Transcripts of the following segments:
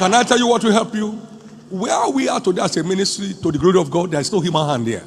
Can I tell you what will help you? Where we are today as a ministry to the glory of God, there is no human hand here.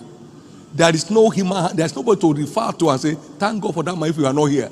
There is no human hand. There is nobody to refer to and say, Thank God for that man if you are not here.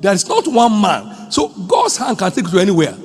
There is not one man. So God's hand can take you to anywhere.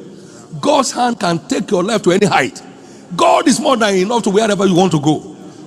God's hand can take your life to any height. God is more than enough to wherever you want to go.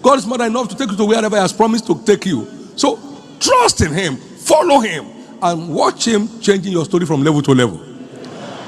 God is more than enough to take you to wherever He has promised to take you. So trust in Him, follow Him, and watch Him changing your story from level to level.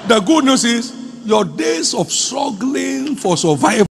The good news is your days of struggling for survival